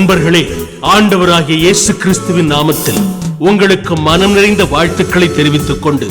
அன்பர்களே ஆண்டவராகிய இயேசு கிறிஸ்துவின் நாமத்தில் உங்களுக்கு மனம் நிறைந்த வாழ்த்துக்களை தெரிவித்துக் கொண்டு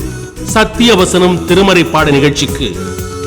சத்திய வசனம் திருமறை பாட நிகழ்ச்சிக்கு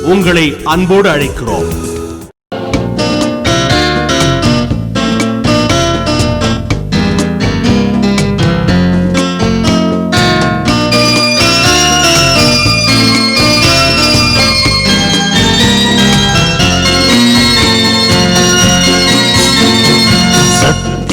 உங்களை அன்போடு அழைக்கிறோம்.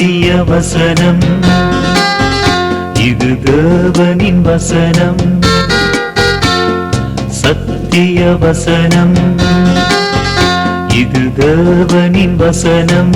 வசனம். இது தேவனின் வசனம். சத்திய வசனம். இது தேவனின் வசனம்.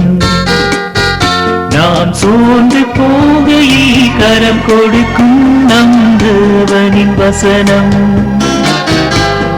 நாம் சோர்ந்து போகையில் கரம் கொடுக்கும் நம் தேவனின் வசனம்.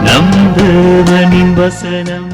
நம் தேவனின் வசனம்.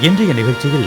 இன்றைய நிகழ்ச்சியில்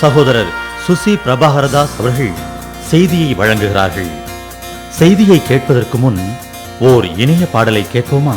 சகோதரர் சுசி பிரபாகரதாஸ் அவர்கள் செய்தியை வழங்குகிறார்கள். செய்தியை கேட்பதற்கு முன் ஓர் இணைய பாடலை கேட்போமா?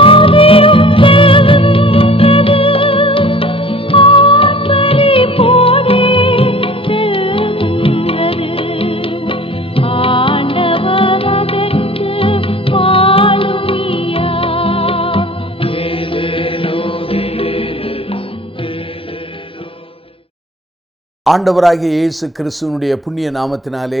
ஆண்டவராகிய இயேசு கிறிஸ்துவனுடைய புண்ணிய நாமத்தினாலே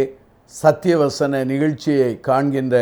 சத்தியவசன நிகழ்ச்சியை காண்கின்ற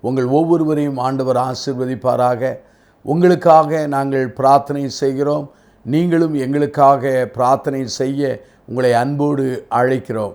உங்கள் ஒவ்வொருவரையும் ஆண்டவர் ஆசிர்வதிப்பாராக. உங்களுக்காக நாங்கள் பிரார்த்தனை செய்கிறோம். நீங்களும் எங்களுக்காக பிரார்த்தனை செய்ய உங்களை அன்போடு அழைக்கிறோம்.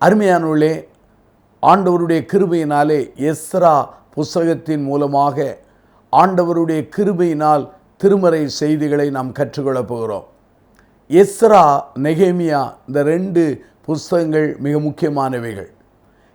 அருமையானவர்களே ஆண்டவருடைய கிருபையினாலே எஸ்ரா புஸ்தகத்தின் மூலமாக ஆண்டவருடைய கிருபையினால் திருமறை செய்திகளை நாம் கற்றுக்கொள்ளப் போகிறோம். எஸ்ரா நெகேமியா இந்த ரெண்டு புஸ்தகங்கள் மிக முக்கியமானவைகள்.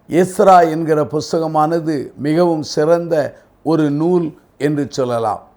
எஸ்ரா என்கிற புஸ்தகமானது மிகவும் சிறந்த ஒரு நூல் என்று சொல்லலாம்.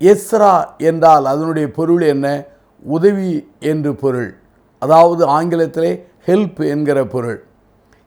எஸ்ரா என்றால் அதனுடைய பொருள் என்ன? உதவி என்று பொருள். அதாவது ஆங்கிலத்திலே ஹெல்ப் என்கிற பொருள்.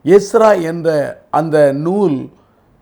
எஸ்ரா என்ற அந்த நூல்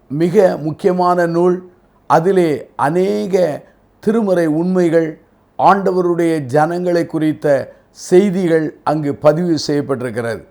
மிக முக்கியமான நூல். அதிலே அநேக திருமறை உண்மைகள் ஆண்டவருடைய ஜனங்களை குறித்த செய்திகள் அங்கு பதிவு செய்யப்பட்டிருக்கிறது.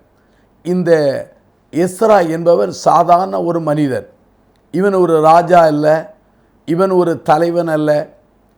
இந்த எஸ்ரா என்பவர் சாதாரண ஒரு மனிதர். இவன் ஒரு ராஜா அல்ல இவன் ஒரு தலைவன் அல்ல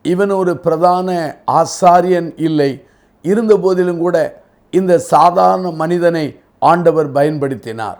இவன் ஒரு பிரதான ஆசாரியன் இல்லை. இருந்த போதிலும் கூட இந்த சாதாரண மனிதனை ஆண்டவர் பயன்படுத்தினார்.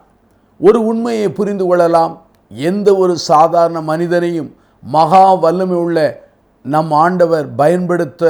ஒரு உண்மையை புரிந்து கொள்ளலாம். எந்த ஒரு சாதாரண மனிதனையும் மகா வல்லமை உள்ள நம் ஆண்டவர் பயன்படுத்த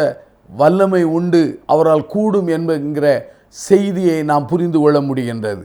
வல்லமை உண்டு அவரால் கூடும் என்கிற செய்தியை நாம் புரிந்து கொள்ள முடிகின்றது.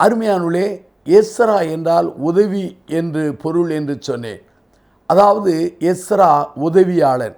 அருமையானுள்ளே எஸ்ரா என்றால் உதவி என்று பொருள் என்று சொன்னேன். அதாவது எஸ்ரா உதவியாளன்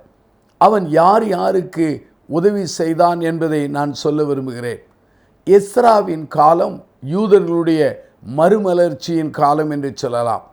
அவன் யார் யாருக்கு உதவி செய்தான் என்பதை நான் சொல்ல விரும்புகிறேன். எஸ்ராவின் காலம் யூதர்களுடைய மறுமலர்ச்சியின் காலம் என்று சொல்லலாம்.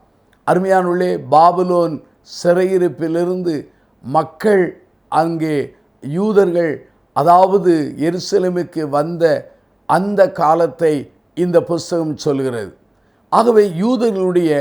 அருமையானுள்ளே பாபுலோன் சிறையிருப்பிலிருந்து மக்கள் அங்கே யூதர்கள் அதாவது எருசலேமுக்கு வந்த அந்த காலத்தை இந்த புஸ்தகம் சொல்கிறது. ஆகவே யூதர்களுடைய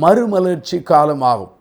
மறுமலர்ச்சி காலமாகும்.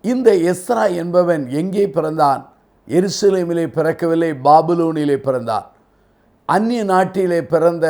இந்த எஸ்ரா என்பவன் எங்கே பிறந்தான்? எருசலேமிலே பிறக்கவில்லை பாபுலோனிலே பிறந்தான். அந்நிய நாட்டிலே பிறந்த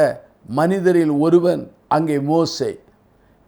மனிதரில் ஒருவன் அங்கே மோசே.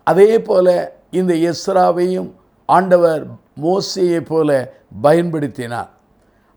அதே போல இந்த எஸ்ராவையும் ஆண்டவர் மோசையை போல பயன்படுத்தினார்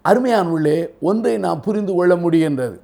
அருமையானுள்ளே ஒன்றை நாம் புரிந்து கொள்ள முடிகின்றது.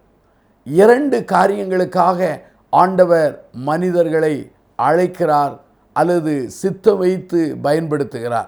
இரண்டு காரியங்களுக்காக ஆண்டவர் மனிதர்களை அழைக்கிறார் அல்லது சித்த வைத்து பயன்படுத்துகிறார்.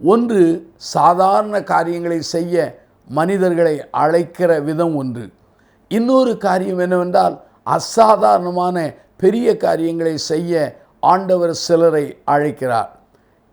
ஒன்று சாதாரண காரியங்களை செய்ய மனிதர்களை அழைக்கிற விதம் ஒன்று. இன்னொரு காரியம் என்னவென்றால் அசாதாரணமான பெரிய காரியங்களை செய்ய ஆண்டவர் சிலரை அழைக்கிறார்.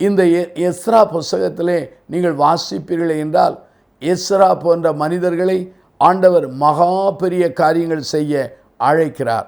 இந்த எ- எஸ்ரா புஸ்தகத்திலே நீங்கள் வாசிப்பீர்கள் என்றால் எஸ்ரா போன்ற மனிதர்களை ஆண்டவர் மகா பெரிய காரியங்கள் செய்ய அழைக்கிறார்.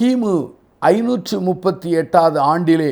கிமு ஐநூற்று முப்பத்தி எட்டாவது ஆண்டிலே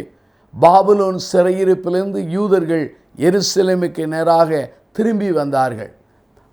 பாபுலோன் சிறையிருப்பிலிருந்து யூதர்கள் எருசலேமுக்கு நேராக திரும்பி வந்தார்கள்.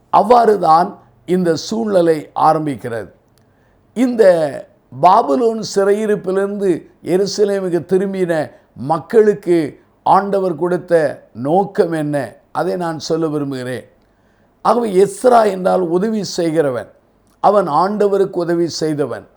அவ்வாறு தான் இந்த சூழ்நிலை ஆரம்பிக்கிறது. இந்த பாபுலோன் சிறையிருப்பிலிருந்து எருசலேமுக்கு திரும்பின மக்களுக்கு ஆண்டவர் கொடுத்த நோக்கம் என்ன? அதை நான் சொல்ல விரும்புகிறேன். ஆகவே எஸ்ரா என்றால் உதவி செய்கிறவன். அவன் ஆண்டவருக்கு உதவி செய்தவன்.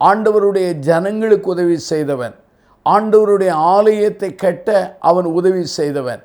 ஆண்டவருடைய ஜனங்களுக்கு உதவி செய்தவன். ஆண்டவருடைய ஆலயத்தை கட்ட அவன் உதவி செய்தவன்.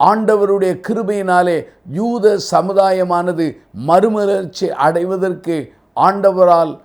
ஆண்டவருடைய கிருபையினாலே யூத சமுதாயமானது மறுமலர்ச்சி அடைவதற்கு ஆண்டவரால்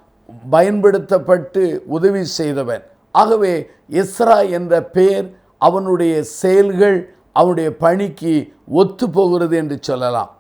பயன்படுத்தப்பட்டு உதவி செய்தவன். ஆகவே எஸ்ரா என்ற பெயர் அவனுடைய செயல்கள் அவனுடைய பணிக்கு ஒத்து போகிறது என்று சொல்லலாம்.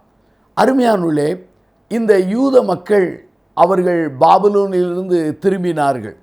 அருமையானுள்ளே இந்த யூத மக்கள் அவர்கள் பாபலூனிலிருந்து திரும்பினார்கள்.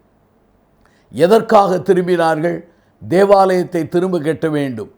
எதற்காக திரும்பினார்கள்? தேவாலயத்தை திரும்ப கட்ட வேண்டும்.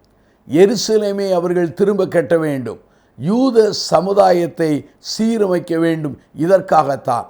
எருசலேமை அவர்கள் திரும்ப கட்ட வேண்டும். யூத சமுதாயத்தை சீரமைக்க வேண்டும். இதற்காகத்தான்.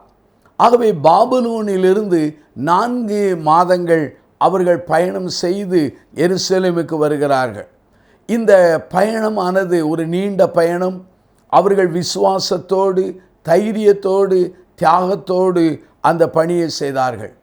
ஆகவே பாபலூனிலிருந்து நான்கு மாதங்கள் அவர்கள் பயணம் செய்து எருசலேமுக்கு வருகிறார்கள். இந்த பயணமானது ஒரு நீண்ட பயணம். அவர்கள் விசுவாசத்தோடு தைரியத்தோடு தியாகத்தோடு அந்த பணியை செய்தார்கள்.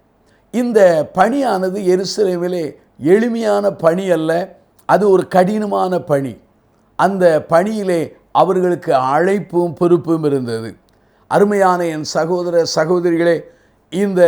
இந்த பணியானது எருசலேமிலே எளிமையான பணி அல்ல அது ஒரு கடினமான பணி. அந்த பணியிலே அவர்களுக்கு அழைப்பும் பொறுப்பும் இருந்தது. அருமையான என் சகோதர சகோதரிகளே இந்த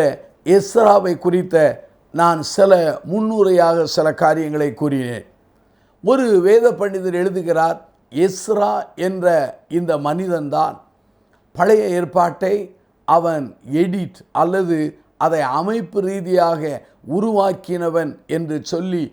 எஸ்ராவை குறித்த நான் சில முன்னுரையாக சில காரியங்களை கூறினேன். ஒரு வேத பண்டிதர் எழுதுகிறார் எஸ்ரா என்ற இந்த மனிதன்தான் பழைய ஏற்பாட்டை அவன் எடிட் அல்லது அதை அமைப்பு ரீதியாக உருவாக்கினவன் என்று சொல்லி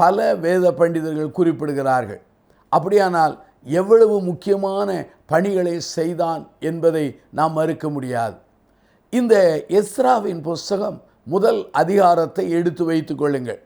பல வேத பண்டிதர்கள் குறிப்பிடுகிறார்கள். அப்படியானால் எவ்வளவு முக்கியமான பணிகளை செய்தான் என்பதை நாம் மறுக்க முடியாது. இந்த எஸ்ராவின் புஸ்தகம் முதல் அதிகாரத்தை எடுத்து வைத்து கொள்ளுங்கள்.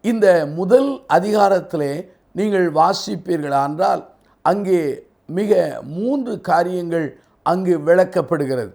இந்த முதல் அதிகாரத்திலே நீங்கள் வாசிப்பீர்களா என்றால் அங்கே மிக மூன்று காரியங்கள் அங்கு விளக்கப்படுகிறது.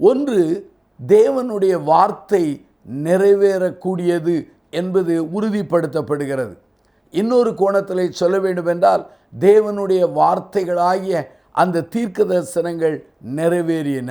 ஒன்று தேவனுடைய வார்த்தை நிறைவேறக்கூடியது என்பது உறுதிப்படுத்தப்படுகிறது. இன்னொரு கோணத்தில் சொல்ல வேண்டுமென்றால் தேவனுடைய வார்த்தைகளாகிய அந்த தீர்க்க தரிசனங்கள் நிறைவேறின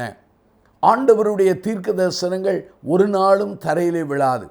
ஆண்டவருடைய தீர்க்க தரிசனங்கள் ஒரு நாளும் தரையிலே விழாது.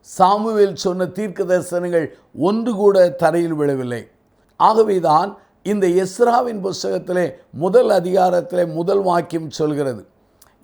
சாமுவேல் சொன்ன தீர்க்க தரிசனங்கள் ஒன்று கூட தரையில் விழவில்லை. ஆகவேதான் இந்த எஸ்ராவின் புஸ்தகத்திலே முதல் அதிகாரத்திலே முதல் வாக்கியம் சொல்கிறது.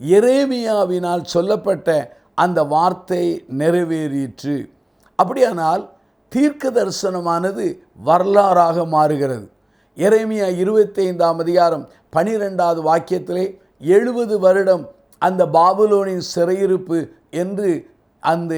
எரேமியாவினால் சொல்லப்பட்ட அந்த வார்த்தை நிறைவேறிற்று. அப்படியானால் தீர்க்க தரிசனமானது வரலாறாக மாறுகிறது. எரேமியா இருபத்தைந்தாம் அதிகாரம் பனிரெண்டாவது வாக்கியத்திலே எழுபது வருடம் அந்த பாபுலோனின் சிறையிருப்பு என்று அந்த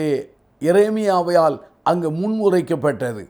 இறைமியாவையால் அங்கு முன்முறைக்கப்பட்டது.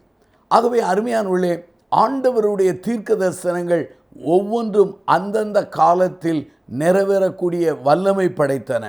ஆகவே அருமையான உள்ளே ஆண்டவருடைய தீர்க்க தரிசனங்கள் ஒவ்வொன்றும் அந்தந்த காலத்தில் நிறைவேறக்கூடிய வல்லமை படைத்தன.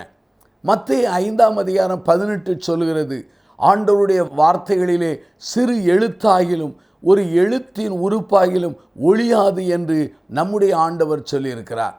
மத்திய ஐந்தாம் அதிகாரம் பதினெட்டு சொல்கிறது ஆண்டவருடைய வார்த்தைகளிலே சிறு எழுத்தாகிலும் ஒரு எழுத்தின் உறுப்பாகிலும் ஒழியாது என்று நம்முடைய ஆண்டவர் சொல்லியிருக்கிறார்.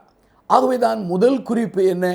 ஆகவே தான் முதல் குறிப்பு என்ன?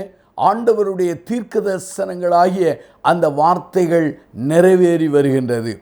ஆண்டவருடைய தீர்க்க தரிசனங்களாகிய அந்த வார்த்தைகள் நிறைவேறி வருகின்றது.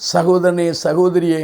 சகோதரனே சகோதரியே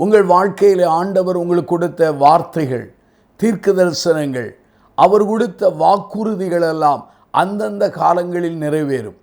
உங்கள் வாழ்க்கையில் ஆண்டவர் உங்களுக்கு கொடுத்த வார்த்தைகள் தீர்க்க தரிசனங்கள் அவர் கொடுத்த வாக்குறுதிகளெல்லாம் அந்தந்த காலங்களில் நிறைவேறும்.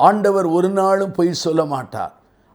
ஆண்டவர் ஒரு நாளும் பொய் சொல்ல மாட்டார்.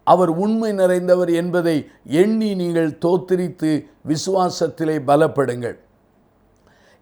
அவர் உண்மை நிறைந்தவர் என்பதை எண்ணி நீங்கள் தோத்திரித்து விசுவாசத்திலே பலப்படுங்கள்.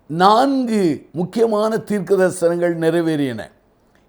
நான்கு முக்கியமான தீர்க்க தரிசனங்கள் நிறைவேறின.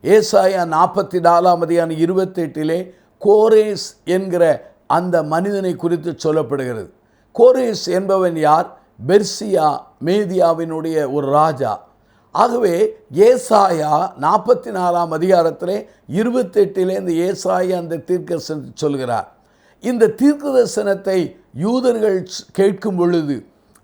ஏசாயா நாற்பத்தி நாலாம் அதிகாரம் இருபத்தெட்டிலே கோரேஸ் என்கிற அந்த மனிதனை குறித்து சொல்லப்படுகிறது. கோரேஸ் என்பவன் யார்? பெர்சியா மேதியாவினுடைய ஒரு ராஜா. ஆகவே ஏசாயா நாற்பத்தி நாலாம் அதிகாரத்திலே இருபத்தெட்டிலே இந்த ஏசாயா அந்த தீர்க்கதரிசனத்தை சொல்கிறார். இந்த தீர்க்கதரிசனத்தை யூதர்கள் கேட்கும் பொழுது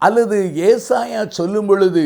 அல்லது ஏசாயா சொல்லும் பொழுது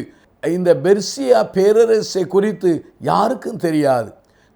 இந்த பெர்சியா பேரரசை குறித்து யாருக்கும் தெரியாது.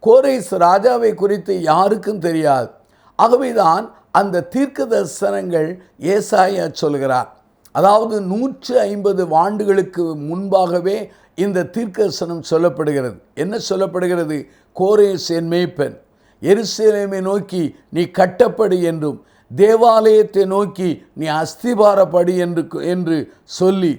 கோரேஸ் ராஜாவை குறித்து யாருக்கும் தெரியாது. ஆகவேதான் அந்த தீர்க்க தரிசனங்கள் ஏசாயா சொல்கிறார். அதாவது நூற்று ஐம்பது ஆண்டுகளுக்கு முன்பாகவே இந்த தீர்க்கதரிசனம் சொல்லப்படுகிறது. என்ன சொல்லப்படுகிறது? கோரேஸ் என் மேய்ப்பன். எருசலேமை நோக்கி நீ கட்டப்படு என்றும் தேவாலயத்தை நோக்கி நீ அஸ்திபாரப்படி என்று என்று சொல்லி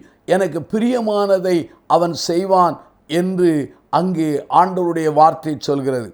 எனக்கு பிரியமானதை அவன் செய்வான் என்று அங்கு ஆண்டவருடைய வார்த்தை சொல்கிறது.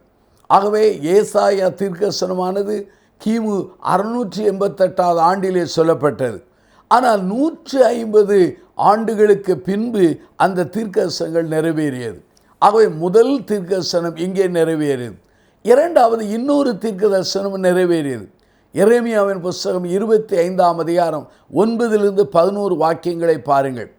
ஆகவே ஏசாயா தீர்க்கசனமானது கிமு அறுநூற்றி எண்பத்தெட்டாவது ஆண்டிலே சொல்லப்பட்டது. ஆனால் நூற்று ஐம்பது ஆண்டுகளுக்கு பின்பு அந்த தீர்க்கசனங்கள் நிறைவேறியது. ஆகவே முதல் தீர்க்கசனம் இங்கே நிறைவேறியது. இரண்டாவது இன்னொரு தீர்க்கதர்சனம் நிறைவேறியது. எரேமியாவின் புஸ்தகம் இருபத்தி ஐந்தாம் அதிகாரம் ஒன்பதிலிருந்து பதினோரு வாக்கியங்களை பாருங்கள்.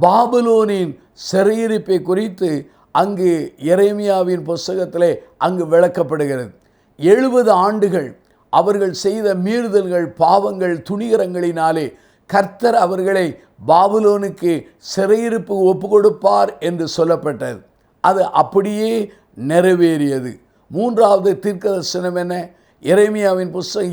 பாபுலோனின் சிறையிருப்பை குறித்து அங்கு எரேமியாவின் புஸ்தகத்திலே அங்கு விளக்கப்படுகிறது. எழுபது ஆண்டுகள் அவர்கள் செய்த மீறுதல்கள் பாவங்கள் துணிகரங்களினாலே கர்த்தர் அவர்களை பாபுலோனுக்கு சிறையிருப்பு ஒப்பு கொடுப்பார் என்று சொல்லப்பட்டது. அது அப்படியே நிறைவேறியது. மூன்றாவது தீர்க்கதர்சனம் என்ன? இறைமியாவின் புஸ்தகம்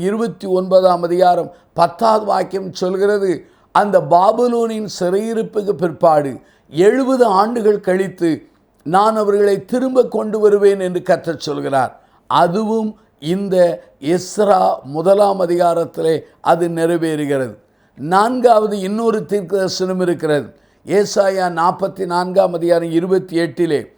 இருபத்தி ஒன்பதாம் அதிகாரம் பத்தாவது வாக்கியம் சொல்கிறது அந்த பாபுலூனின் சிறையிருப்புக்கு பிற்பாடு எழுபது ஆண்டுகள் கழித்து நான் அவர்களை திரும்ப கொண்டு வருவேன் என்று கற்றச் சொல்கிறார். அதுவும் இந்த எஸ்ரா முதலாம் அதிகாரத்திலே அது நிறைவேறுகிறது. நான்காவது இன்னொரு தீர்க்கதர்சனம் இருக்கிறது. ஏசாயா நாற்பத்தி நான்காம் அதிகாரம் இருபத்தி எட்டிலே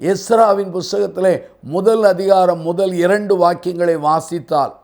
எஸ்ராவின் புஸ்தகத்திலே முதல் அதிகாரம் முதல் இரண்டு வாக்கியங்களை வாசித்தால்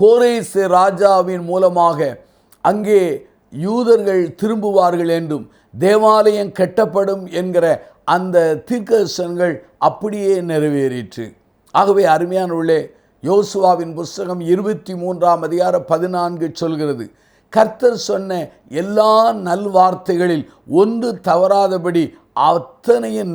கோரேசு ராஜாவின் மூலமாக அங்கே யூதர்கள் திரும்புவார்கள் என்றும் தேவாலயம் கட்டப்படும் என்கிற அந்த தீர்க்கதர்சனங்கள் அப்படியே நிறைவேறிற்று. ஆகவே அருமையான உள்ளே யோசுவாவின் புஸ்தகம் இருபத்தி மூன்றாம் அதிகாரம் பதினான்கு சொல்கிறது கர்த்தர் சொன்ன எல்லா நல்வார்த்தைகளில் ஒன்று தவறாதபடி அத்தனையும்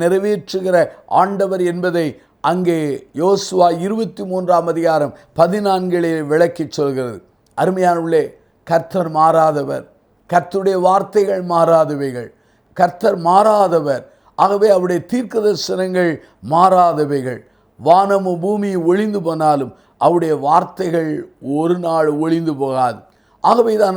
நிறைவேற்றுகிற ஆண்டவர் என்பதை அங்கே யோசுவா இருபத்தி மூன்றாம் அதிகாரம் பதினான்கிலே விளக்கிச் சொல்கிறது. அருமையானுள்ளே கர்த்தர் மாறாதவர். கர்த்தருடைய வார்த்தைகள் மாறாதவைகள். கர்த்தர் மாறாதவர். ஆகவே அவருடைய தீர்க்க தரிசனங்கள் மாறாதவைகள். வானமும் பூமி ஒளிந்து போனாலும் அவருடைய வார்த்தைகள் ஒரு நாள் ஒளிந்து போகாது. ஆகவே தான்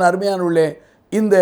அருமையானுள்ளே இந்த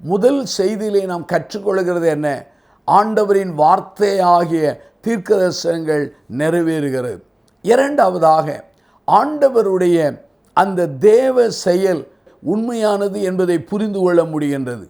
முதல் செய்தியிலே நாம் கற்றுக்கொள்கிறது என்ன? ஆண்டவரின் வார்த்தையாகிய தீர்க்கதர்சனங்கள் நிறைவேறுகிறது. இரண்டாவதாக ஆண்டவருடைய அந்த தேவ செயல் உண்மையானது என்பதை புரிந்து கொள்ள முடிகின்றது.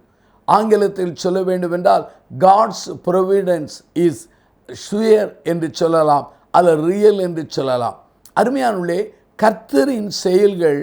ஆங்கிலத்தில் சொல்ல வேண்டுமென்றால் காட்ஸ் ப்ரொவிடன்ஸ் இஸ் ஷுயர் என்று சொல்லலாம் அல்ல ரியல் என்று சொல்லலாம். அருமையானுள்ளே கர்த்தரின் செயல்கள்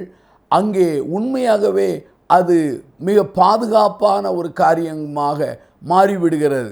அங்கே உண்மையாகவே அது மிக பாதுகாப்பான ஒரு காரியமாக மாறிவிடுகிறது.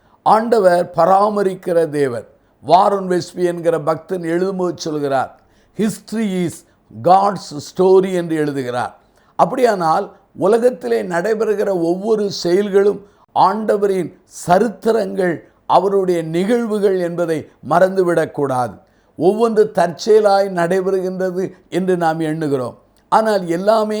ஆண்டவர் பராமரிக்கிற தேவர் வாரன் வெஸ்பி என்கிற பக்தன் எழுதும்போது சொல்கிறார் ஹிஸ்ட்ரி இஸ் காட்ஸ் ஸ்டோரி என்று எழுதுகிறார். அப்படியானால் உலகத்திலே நடைபெறுகிற ஒவ்வொரு செயல்களும் ஆண்டவரின் சரித்திரங்கள் அவருடைய நிகழ்வுகள் என்பதை மறந்துவிடக்கூடாது ஒவ்வொன்று தற்செயலாய் நடைபெறுகின்றது என்று நாம் எண்ணுகிறோம். ஆனால் எல்லாமே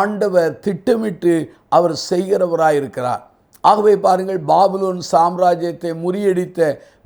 ஆண்டவர் திட்டமிட்டு அவர் செய்கிறவராயிருக்கிறார். ஆகவே பாருங்கள் பாபுலோன் சாம்ராஜ்யத்தை முறியடித்த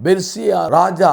பெர்சியா ராஜா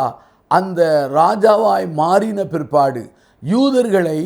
அந்த ராஜாவாய் மாறின பிற்பாடு யூதர்களை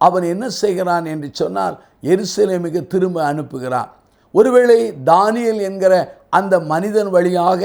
அவன் என்ன செய்கிறான் என்று சொன்னால் எருசலேமுக்கு திரும்ப அனுப்புகிறான். ஒருவேளை தானியல் என்கிற அந்த மனிதன் வழியாக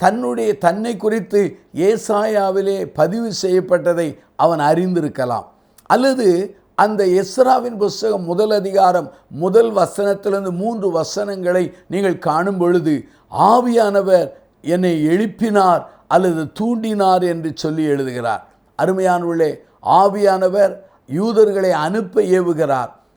தன்னுடைய தன்னை குறித்து ஏசாயாவிலே பதிவு செய்யப்பட்டதை அவன் அறிந்திருக்கலாம். அல்லது அந்த எஸ்ராவின் புஸ்தகம் முதல் அதிகாரம் முதல் வசனத்திலிருந்து மூன்று வசனங்களை நீங்கள் காணும் பொழுது ஆவியானவர் என்னை எழுப்பினார் அல்லது தூண்டினார் என்று சொல்லி எழுதுகிறார். அருமையானவர்களே ஆவியானவர் யூதர்களை அனுப்ப ஏவுகிறார்.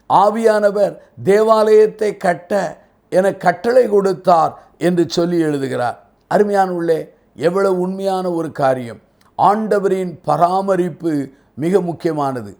ஆவியானவர் தேவாலயத்தை கட்ட என கட்டளை கொடுத்தார் என்று சொல்லி எழுதுகிறார். அருமையானவர்களே எவ்வளவு உண்மையான ஒரு காரியம். ஆண்டவரின் பராமரிப்பு மிக முக்கியமானது.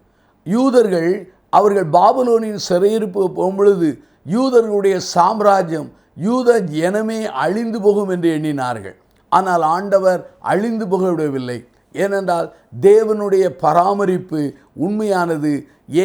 யூதர்கள் அவர்கள் பாபலோனின் சிறையிருப்பு போகும்பொழுது யூதர்களுடைய சாம்ராஜ்யம் யூத ஜனமே அழிந்து போகும் என்று எண்ணினார்கள். ஆனால் ஆண்டவர் அழிந்து போகவிடவில்லை ஏனென்றால் தேவனுடைய பராமரிப்பு உண்மையானது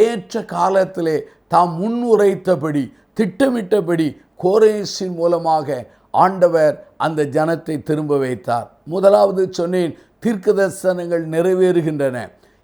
ஏற்ற காலத்திலே தாம் முன்னுரைத்தபடி திட்டமிட்டபடி கோரேசின் மூலமாக ஆண்டவர் அந்த ஜனத்தை திரும்ப வைத்தார். முதலாவது சொன்னேன் தீர்க்க தரிசனங்கள் நிறைவேறுகின்றன.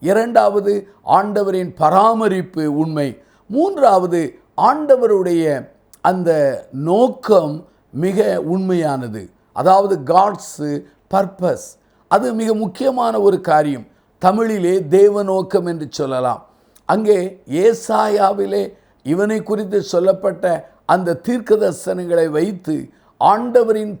இரண்டாவது ஆண்டவரின் பராமரிப்பு உண்மை. மூன்றாவது ஆண்டவருடைய அந்த நோக்கம் மிக உண்மையானது. அதாவது காட்ஸு பர்பஸ் அது மிக முக்கியமான ஒரு காரியம். தமிழிலே தேவ நோக்கம் என்று சொல்லலாம். அங்கே ஏசாயாவிலே இவனை குறித்து சொல்லப்பட்ட அந்த தீர்க்க தரிசனங்களை வைத்து ஆண்டவரின்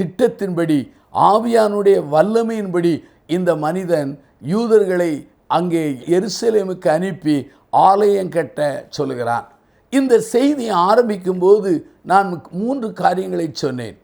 திட்டத்தின்படி ஆவியானுடைய வல்லமையின்படி இந்த மனிதன் யூதர்களை அங்கே எருசலேமுக்கு அனுப்பி ஆலயம் கட்ட சொல்கிறான் இந்த செய்தி ஆரம்பிக்கும் போது நான் மூன்று காரியங்களை சொன்னேன்.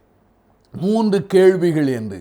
மூன்று கேள்விகள் என்று.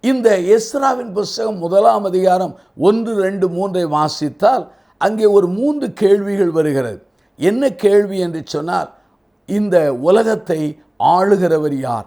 இந்த எஸ்ராவின் புஸ்தகம் முதலாம் அதிகாரம் ஒன்று ரெண்டு மூன்றை வாசித்தால் அங்கே ஒரு மூன்று கேள்விகள் வருகிறது. என்ன கேள்வி என்று சொன்னால் இந்த உலகத்தை ஆளுகிறவர் யார்?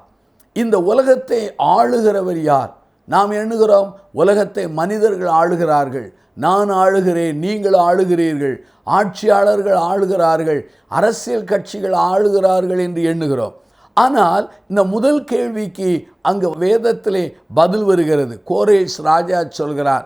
இந்த உலகத்தை ஆளுகிறவர் யார்? நாம் எண்ணுகிறோம் உலகத்தை மனிதர்கள் ஆளுகிறார்கள். நான் ஆளுகிறேன் நீங்கள் ஆளுகிறீர்கள். ஆட்சியாளர்கள் ஆளுகிறார்கள் அரசியல் கட்சிகள் ஆளுகிறார்கள் என்று எண்ணுகிறோம். ஆனால் இந்த முதல் கேள்விக்கு அங்கு வேதத்திலே பதில் வருகிறது. கோரேஷ் ராஜா சொல்கிறார்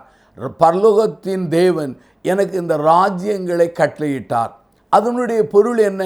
பர்லோகத்தின் தேவன் எனக்கு இந்த ராஜ்யங்களை கட்டளையிட்டார். அதனுடைய பொருள் என்ன?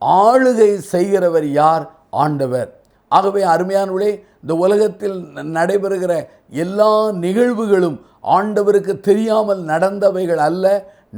ஆளுகை செய்கிறவர் யார்? ஆண்டவர். ஆகவே அருமையானவர்களே இந்த உலகத்தில் நடைபெறுகிற எல்லா நிகழ்வுகளும் ஆண்டவருக்கு தெரியாமல் நடந்தவைகள் அல்ல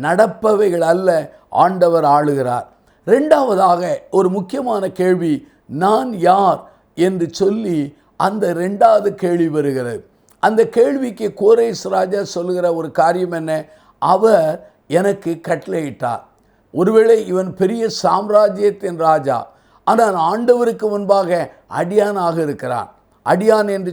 நடப்பவைகள் அல்ல ஆண்டவர் ஆளுகிறார். ரெண்டாவதாக ஒரு முக்கியமான கேள்வி நான் யார் என்று சொல்லி அந்த ரெண்டாவது கேள்வி வருகிறது. அந்த கேள்விக்கு கோரேஸ் ராஜா சொல்லுகிற ஒரு காரியம் என்ன? அவர் எனக்கு கட்டளையிட்டார். ஒருவேளை இவன் பெரிய சாம்ராஜ்யத்தின் ராஜா ஆனால் ஆண்டவருக்கு முன்பாக அடியானாக இருக்கிறான். அடியான் என்று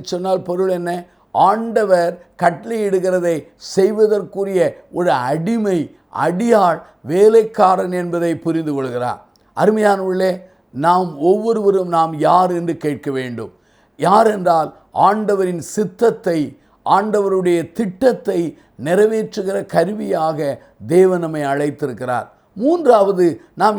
சொன்னால் பொருள் என்ன? ஆண்டவர் கட்டளையிடுகிறதை செய்வதற்குரிய ஒரு அடிமை அடியாள் வேலைக்காரன் என்பதை புரிந்து கொள்கிறார். அருமையான உள்ளே நாம் ஒவ்வொருவரும் நாம் யார் என்று கேட்க வேண்டும். யார் என்றால் ஆண்டவரின் சித்தத்தை ஆண்டவருடைய திட்டத்தை நிறைவேற்றுகிற கருவியாக தேவன் நம்மை அழைத்திருக்கிறார். மூன்றாவது நாம்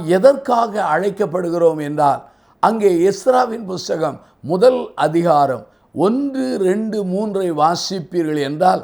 எதற்காக அழைக்கப்படுகிறோம் என்றால் அங்கே எஸ்ராவின் புஸ்தகம் முதல் அதிகாரம் ஒன்று ரெண்டு மூன்றை வாசிப்பீர்கள் என்றால்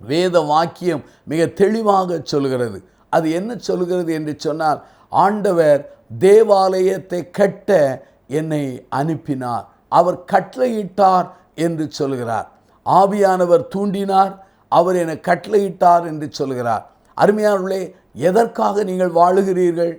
வேத வாக்கியம் மிக தெளிவாக சொல்கிறது. அது என்ன சொல்கிறது என்று சொன்னால் ஆண்டவர் தேவாலயத்தை கட்ட என்னை அனுப்பினார். அவர் கட்டளையிட்டார் என்று சொல்கிறார். ஆவியானவர் தூண்டினார் அவர் என கட்டளையிட்டார் என்று சொல்கிறார். அருமையானவர்களே எதற்காக நீங்கள் வாழுகிறீர்கள்?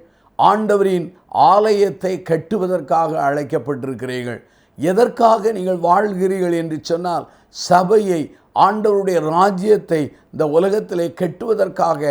ஆண்டவரின் ஆலயத்தை கட்டுவதற்காக அழைக்கப்பட்டிருக்கிறீர்கள். எதற்காக நீங்கள் வாழ்கிறீர்கள் என்று சொன்னால் சபையை ஆண்டவருடைய ராஜ்யத்தை இந்த உலகத்திலே கட்டுவதற்காக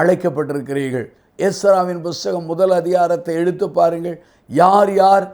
அழைக்கப்பட்டிருக்கிறீர்கள். எஸ்ராவின் புஸ்தகம் முதல் அதிகாரத்தை எடுத்து பாருங்கள். யார் யார்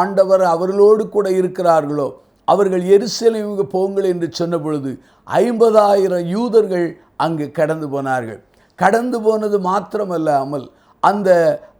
ஆண்டவர் அவர்களோடு கூட இருக்கிறார்களோ அவர்கள் எருசலேமுக்கு போங்கள் என்று சொன்ன பொழுது ஐம்பதாயிரம் யூதர்கள் அங்கு கடந்து போனார்கள். கடந்து போனது மாத்திரமல்லாமல் அந்த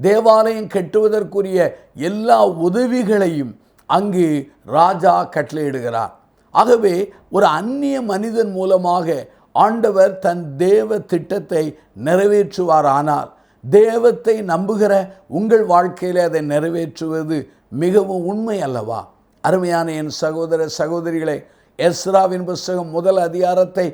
தேவாலயம் கட்டுவதற்குரிய எல்லா உதவிகளையும் அங்கு ராஜா கட்டளையிடுகிறார். ஆகவே ஒரு அந்நிய மனிதன் மூலமாக ஆண்டவர் தன் தேவ திட்டத்தை நிறைவேற்றுவார் ஆனால் தேவத்தை நம்புகிற உங்கள் வாழ்க்கையில் அதை நிறைவேற்றுவது மிகவும் உண்மை அல்லவா? அருமையான என் சகோதர சகோதரிகளை எஸ்ராவின் புஸ்தகம் முதல் அதிகாரத்தை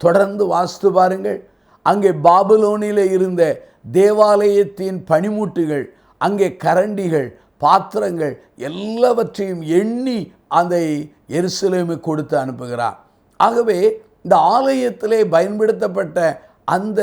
தொடர்ந்து வாசித்து பாருங்கள். அங்கே பாபுலோனில் இருந்த தேவாலயத்தின் பனிமூட்டுகள் அங்கே கரண்டிகள் பாத்திரங்கள் எல்லாவற்றையும் எண்ணி அதை எருசலேமுக்கு கொடுத்து அனுப்புகிறார். ஆகவே இந்த ஆலயத்திலே பயன்படுத்தப்பட்ட அந்த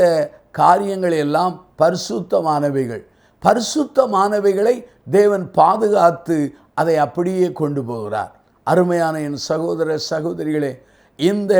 காரியங்கள் எல்லாம் பரிசுத்தமானவைகள். பரிசுத்தமானவைகளை தேவன் பாதுகாத்து அதை அப்படியே கொண்டு போகிறார். அருமையான என் சகோதர சகோதரிகளே இந்த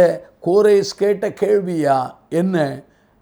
கோரேஸ் கேட்ட கேள்வியா என்ன?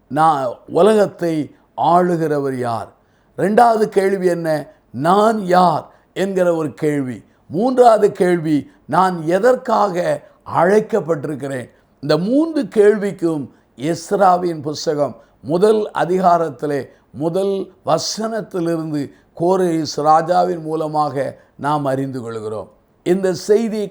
நான் உலகத்தை ஆளுகிறவர் யார்? ரெண்டாவது கேள்வி என்ன? நான் யார்? என்கிற ஒரு கேள்வி. மூன்றாவது கேள்வி நான் எதற்காக அழைக்கப்பட்டிருக்கிறேன்? இந்த மூன்று கேள்விக்கும் எஸ்ராவின் புஸ்தகம் முதல் அதிகாரத்திலே முதல் வசனத்திலிருந்து கோரேஸ் ராஜாவின் மூலமாக நாம் அறிந்து கொள்கிறோம். இந்த செய்தியை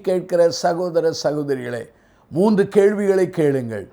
கேட்கிற சகோதர சகோதரிகளே மூன்று கேள்விகளை கேளுங்கள்.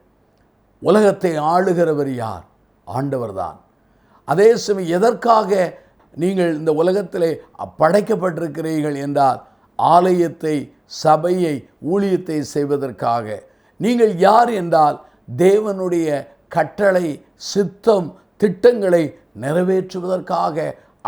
உலகத்தை ஆளுகிறவர் யார்? ஆண்டவர்தான். அதே சமயம் எதற்காக நீங்கள் இந்த உலகத்திலே படைக்கப்பட்டிருக்கிறீர்கள் என்றால் ஆலயத்தை சபையை ஊழியத்தை செய்வதற்காக. நீங்கள் யார் என்றால் தேவனுடைய கட்டளை சித்தம் திட்டங்களை நிறைவேற்றுவதற்காக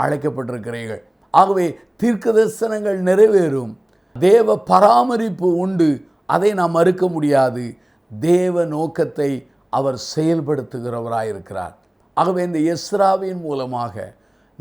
அழைக்கப்பட்டிருக்கிறீர்கள். ஆகவே தீர்க்க தரிசனங்கள் நிறைவேறும். தேவ பராமரிப்பு உண்டு. அதை நாம் மறுக்க முடியாது. தேவ நோக்கத்தை அவர் செயல்படுத்துகிறவராயிருக்கிறார். ஆகவே இந்த எஸ்ராவின் மூலமாக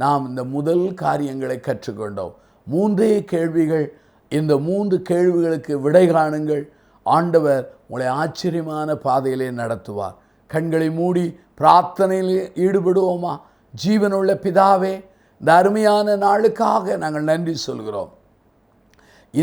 நாம் இந்த முதல் காரியங்களை கற்றுக்கொண்டோம். மூன்றே கேள்விகள் இந்த மூன்று கேள்விகளுக்கு விடை காணுங்கள். ஆண்டவர் உங்களை ஆச்சரியமான பாதையிலே நடத்துவார். கண்களை மூடி பிரார்த்தனையில் ஈடுபடுவோமா? ஜீவனுள்ள பிதாவே இந்த அருமையான நாளுக்காக நாங்கள் நன்றி சொல்கிறோம்.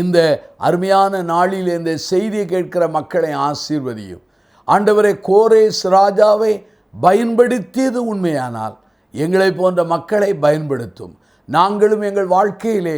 இந்த அருமையான நாளில் இந்த செய்தியை கேட்கிற மக்களை ஆசீர்வதியும். ஆண்டவரை கோரேஸ் ராஜாவை பயன்படுத்தியது உண்மையானால் எங்களை போன்ற மக்களை பயன்படுத்தும். நாங்களும் எங்கள் வாழ்க்கையிலே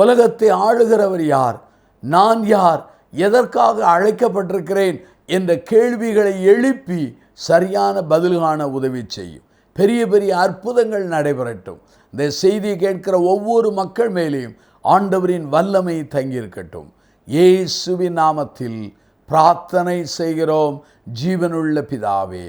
உலகத்தை ஆளுகிறவர் யார்? நான் யார்? எதற்காக அழைக்கப்பட்டிருக்கிறேன்? என்ற கேள்விகளை எழுப்பி சரியான பதில் காண உதவி செய்யும். பெரிய பெரிய அற்புதங்கள் நடைபெறட்டும். இந்த செய்தியை கேட்கிற ஒவ்வொரு மக்கள் மேலேயும் ஆண்டவரின் வல்லமை தங்கியிருக்கட்டும். இயேசுவின் நாமத்தில் பிரார்த்தனை செய்கிறோம். ஜீவனுள்ள பிதாவே.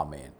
ஆமேன்.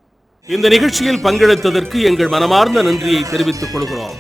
இந்த நிகழ்ச்சியில் பங்கெடுத்ததற்கு எங்கள் மனமார்ந்த நன்றியை தெரிவித்துக் கொள்கிறோம்.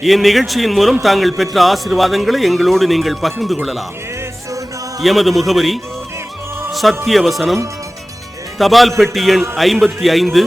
இந்நிகழ்ச்சியின் மூலம் தாங்கள் பெற்ற ஆசீர்வாதங்களை எங்களோடு நீங்கள் பகிர்ந்து கொள்ளலாம். எமது முகவரி சத்தியவசனம் தபால் பெட்டி எண் ஐம்பத்தி ஐந்து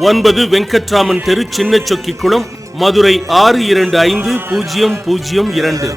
ஒன்பது வெங்கட்ராமன் தெரு சின்ன சொக்கிக்குளம் மதுரை ஆறு இரண்டு ஐந்து பூஜ்ஜியம் பூஜ்ஜியம் இரண்டு.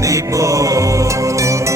அவனை துதிப்போ அவனை துதிப்போ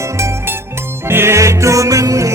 நேற்றும்